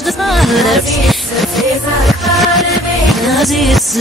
the sun, the As it's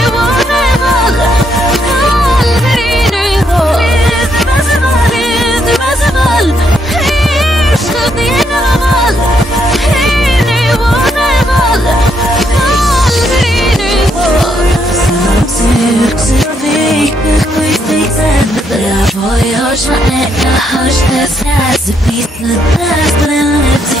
Voyage, my the hush, the skies, the beast, the blast, but I to.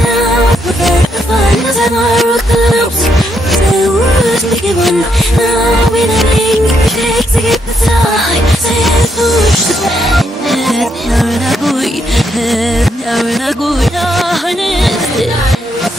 Now, the fun, as I'm a rock, the give one. Now, we link, we take to get the time, say it, push head, never the good, head, never the good, harness.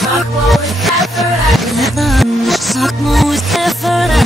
Suck more with effort, suck more with effort, I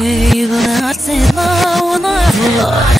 away. I'm not or not.